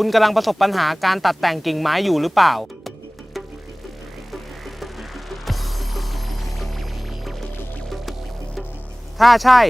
คุณกำลังประสบปัญหาการตัดแต่งกิ่งไม้อยู่หรือเปล่า ถ้าใช่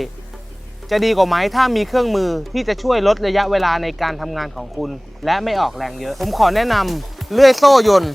จะดีกว่าไหมถ้ามีเครื่องมือที่จะช่วยลดระยะเวลาในการทำงานของคุณ และไม่ออกแรงเยอะ ผมขอแนะนำเลื่อยโซ่ยนต์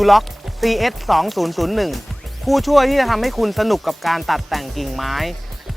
u l o c CS 2001ผู้ช่วยที่จะทำให้คุณสนุกกับการตัดแต่งกิ่งไม้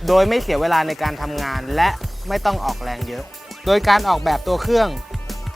โดยไม่เสียเวลาในการทำงานและไม่ต้องออกแรงเยอะ โดยการออกแบบตัวเครื่อง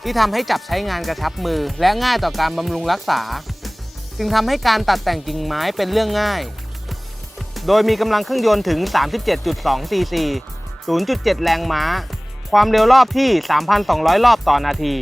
ที่ทำให้จับใช้งานกระชับมือ และง่ายต่อการบำรุงรักษา จึงทำให้การตัดแต่งกิ่งไม้เป็นเรื่องง่าย โดยมีกำลังเครื่องยนต์ถึง 37.2 cc 0.7 แรงม้า ความเร็วรอบที่ 3,200 รอบต่อนาที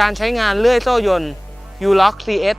การใช้งานเลื่อยโซ่ยนต์ u l o c CS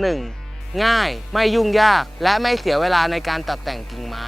2001ง่าย ไม่ยุ่งยาก และไม่เสียเวลาในการตัดแต่งกิ่งไม้